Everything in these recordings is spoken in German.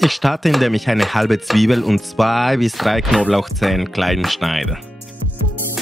Ich starte, indem ich eine halbe Zwiebel und zwei bis drei Knoblauchzehen klein schneide.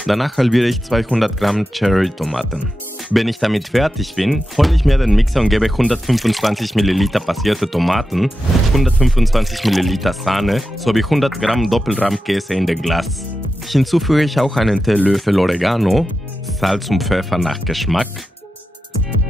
Danach halbiere ich 200 Gramm Cherry-Tomaten. Wenn ich damit fertig bin, hole ich mir den Mixer und gebe 125 ml passierte Tomaten, 125 ml Sahne sowie 100 Gramm Doppelrahmkäse in den Glas. Hinzufüge ich auch einen Teelöffel Oregano, Salz und Pfeffer nach Geschmack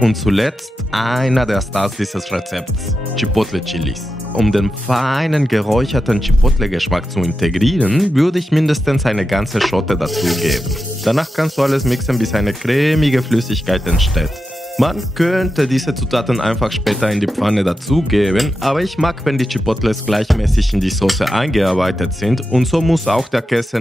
und zuletzt einer der Stars dieses Rezepts, Chipotle Chilis. Um den feinen geräucherten Chipotle-Geschmack zu integrieren, würde ich mindestens eine ganze Schote dazugeben. Danach kannst du alles mixen, bis eine cremige Flüssigkeit entsteht. Man könnte diese Zutaten einfach später in die Pfanne dazugeben, aber ich mag, wenn die Chipotles gleichmäßig in die Soße eingearbeitet sind und so muss auch der Käse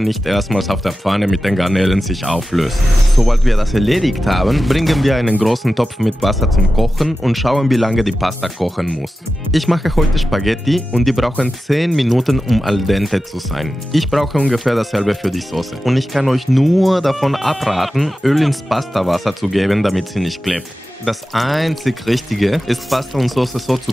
nicht erstmals auf der Pfanne mit den Garnelen sich auflösen. Sobald wir das erledigt haben, bringen wir einen großen Topf mit Wasser zum Kochen und schauen, wie lange die Pasta kochen muss. Ich mache heute Spaghetti und die brauchen 10 Minuten, um al dente zu sein. Ich brauche ungefähr dasselbe für die Soße und ich kann euch nur davon abraten, Öl ins Pastawasser zu geben, damit sie nicht klebt. Das einzig Richtige ist Pasta und Soße so zu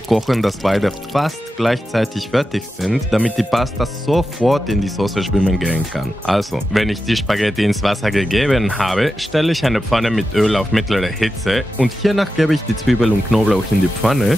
kochen, dass beide fast gleichzeitig fertig sind, damit die Pasta sofort in die Soße schwimmen gehen kann. Also, wenn ich die Spaghetti ins Wasser gegeben habe, stelle ich eine Pfanne mit Öl auf mittlere Hitze und hiernach gebe ich die Zwiebel und Knoblauch in die Pfanne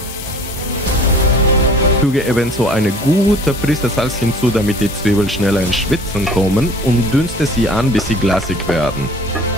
füge ebenso eine gute Prise Salz hinzu, damit die Zwiebeln schneller ins Schwitzen kommen und dünste sie an, bis sie glasig werden.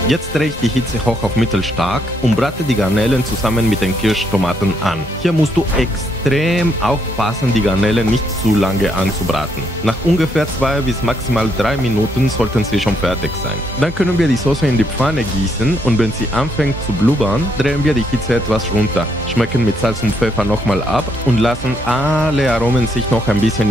Jetzt drehe ich die Hitze hoch auf mittelstark und brate die Garnelen zusammen mit den Kirschtomaten an. Hier musst du extrem aufpassen, die Garnelen nicht zu lange anzubraten. Nach ungefähr zwei bis maximal drei Minuten sollten sie schon fertig sein. Dann können wir die Soße in die Pfanne gießen und wenn sie anfängt zu blubbern, drehen wir die Hitze etwas runter, schmecken mit Salz und Pfeffer nochmal ab und lassen alle Aromen sich noch ein bisschen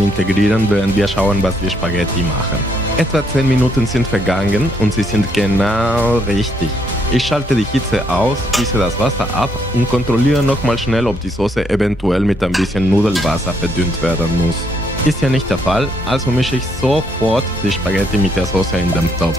integrieren, während wir schauen, was wir Spaghetti machen. Etwa 10 Minuten sind vergangen und sie sind genau richtig. Ich schalte die Hitze aus, gieße das Wasser ab und kontrolliere nochmal schnell, ob die Soße eventuell mit ein bisschen Nudelwasser verdünnt werden muss. Ist ja nicht der Fall, also mische ich sofort die Spaghetti mit der Soße in dem Topf.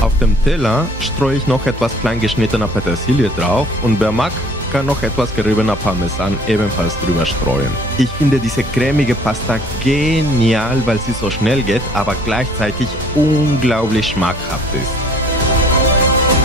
Auf dem Teller streue ich noch etwas klein geschnittener Petersilie drauf und wer mag, kann noch etwas geriebener Parmesan ebenfalls drüber streuen. Ich finde diese cremige Pasta genial, weil sie so schnell geht, aber gleichzeitig unglaublich schmackhaft ist.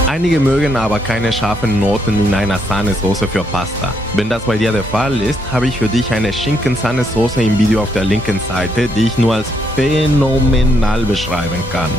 Einige mögen aber keine scharfen Noten in einer Sahnesoße für Pasta. Wenn das bei dir der Fall ist, habe ich für dich eine Schinken-Sahnesoße im Video auf der linken Seite, die ich nur als phänomenal beschreiben kann.